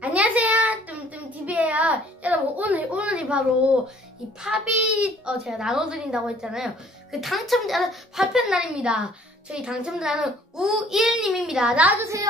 안녕하세요. 뜸뜸TV예요. 여러분 오늘 오늘이 바로 이 팝이 어 제가 나눠드린다고 했잖아요. 그 당첨자는 발표 날입니다. 저희 당첨자는 우일님입니다. 나와주세요.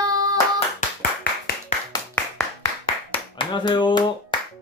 안녕하세요.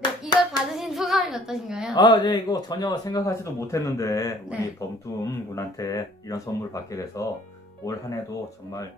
네, 이걸 받으신 소감이 어떠신가요? 아, 네, 이거 전혀 생각하지도 못했는데 우리 네. 범tum 군한테 이런 선물 받게 돼서 올 한 해도 정말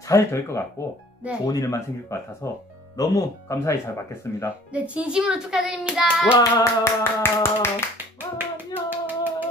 잘 될 것 같고 네, 좋은 일만 생길 것 같아서 너무 감사히 잘 받겠습니다. 네 진심으로 축하드립니다. 와.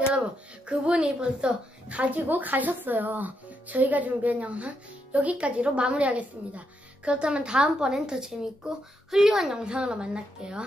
여러분, 그분이 벌써 가지고 가셨어요. 저희가 준비한 영상 여기까지로 마무리하겠습니다. 그렇다면 다음번엔 더 재밌고 훌륭한 영상으로 만날게요.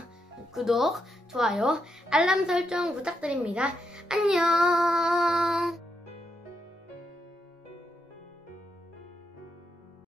구독, 좋아요, 알람 설정 부탁드립니다. 안녕!